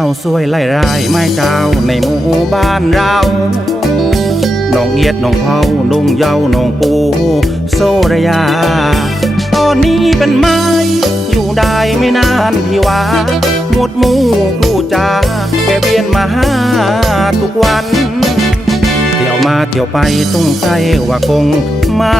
าสวยไล่รายไม้เจ้าในหมู่บ้านเราน้องเอียดน้องเผาดงเยาน้องปูโซระยา ตอนนี้เป็นไม้ อยู่ได้ไม่นานพี่ว่าหมดหมู่ครูจาแวะเวียนมาหาทุกวัน เที่ยวมาเที่ยวไปต้องใจว่าคงไม่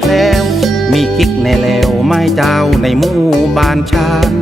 แคลวมีคิกในแล้วไม้เจ้าในหมู่บ้านฉัน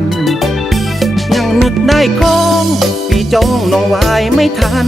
นึกได้คงพี่จองน้องวายไม่ทัน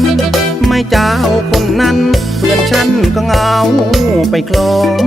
ไม่เจ้าคนนั้น เพื่อนฉันก็เงาไปคลอง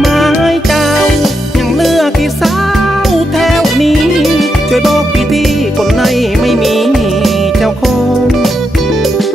ไม้เจ้ายังเลือกที่สาวแถวนี้ ช่วยบอกพี่ที่คนไหนไม่มีเจ้าของ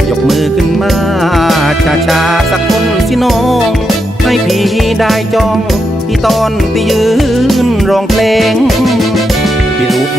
ยกมือขึ้นมาชาชาสักคนสิน้องให้พี่ได้จองที่ตอนที่ยืนร้องเพลง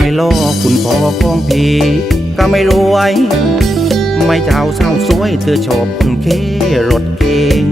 ไม่ลอกคุณพ่อของพี่ก็ไม่รวย ไม่เจ้าสาวสวยเธอชอบคนเครถเก่ง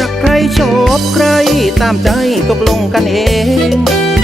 รักใครชอบใครตามใจตกลงกันเอง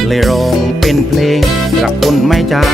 เลยร้องเป็นเพลงรักคนไม่เจ้า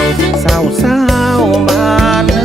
สาวสาวๆบ้าน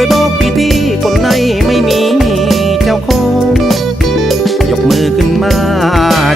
ช่วยบอกพี่ที่คนไหนไม่มีเจ้าของยกมือขึ้นมา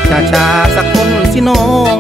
ชาชาสักคนสิน้อง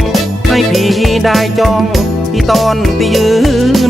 ให้พี่ได้จองที่ตอนที่ยื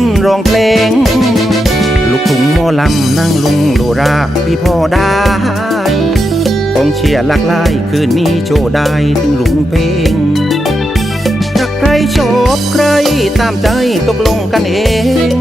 นร้องเพลง ลูกทุ่งหมอลำนั่งลุงดูราพี่พ่อได้กองเชียร์หลากหลายคืนนี้โชว์ได้ถึงลุงเพลงถ้าใครชอบใครตามใจตกลงกันเอง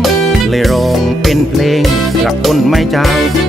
เลยร้อง เป็นเพลงกับคนไม่เจ้า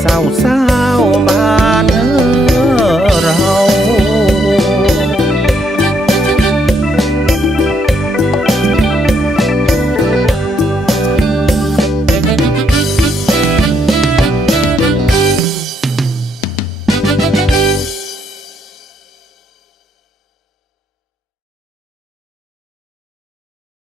เศร้าเศร้าบ้าน